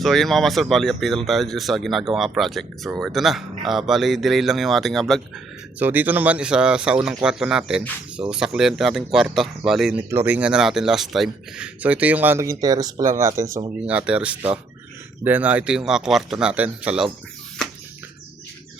So yun mga master, bali update lang tayo sa ginagawa nga project. So ito na, Ah, bali delay lang yung ating ah, vlog. So dito naman isa sa unang kwarto natin. So sa kliyente nating kwarto, bali ni-flooringan na natin last time. So ito yung uh, naging terrace pala natin, so maging uh, terrace to. Then ah, ito yung ah, kwarto natin sa loob.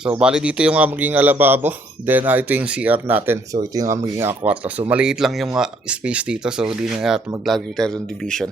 So bali dito yung uh, maging ah, lababo, then ah, ito yung CR natin. So ito yung uh, maging ah, kwarto. So maliit lang yung ah, space dito, so hindi na yata maglagay tayo ng division.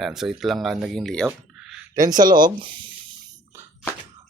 Ayan, so ito lang ah, naging layout. Then sa loob,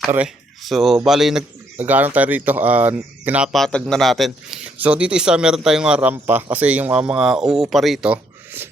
Pare. So, bali nag nagano tayo rito, ah, pinapatag na natin. So, dito isa meron tayong ah, rampa kasi yung ah, mga uupa rito.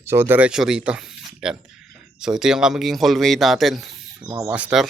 So, diretso rito. Yan. So, ito yung ah, maging hallway natin, mga master.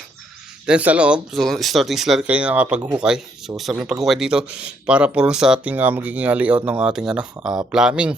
Then sa loob, so starting sila kayo ng ah, paghukay. So, sa yung paghukay dito para puro sa ating ah, magiging layout ng ating ano, ah, plumbing.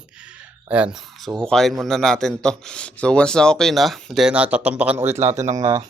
Ayan. So, hukayin muna natin to. So, once na okay na, then uh, tatambakan ulit natin ng uh,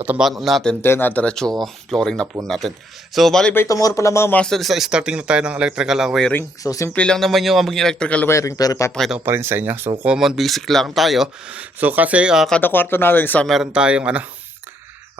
tatambakan natin, then uh, diretso flooring na po natin. So, bali by tomorrow pala mga master, sa starting na tayo ng electrical wiring. So, simple lang naman yung maging electrical wiring, pero ipapakita ko pa rin sa inyo. So, common basic lang tayo. So, kasi uh, kada kwarto natin, isa meron tayong ano,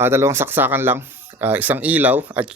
uh, dalawang saksakan lang. Uh, isang ilaw at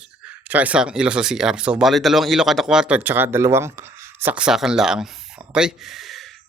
tsaka isang ilaw sa CR. So, bali dalawang ilaw kada kwarto at tsaka dalawang saksakan lang. Okay?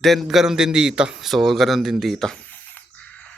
Then, ganun din dito. So, ganun din dito.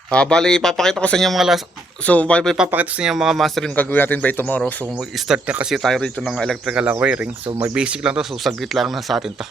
Ah, bali, ipapakita ko sa inyo mga last... So, bali, ipapakita sa inyo mga master yung gagawin natin by tomorrow. So, mag-start na kasi tayo rito ng electrical wiring. So, may basic lang to. So, saglit lang na sa atin to.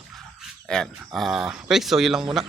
Ayan. Ah, okay, so yun lang muna.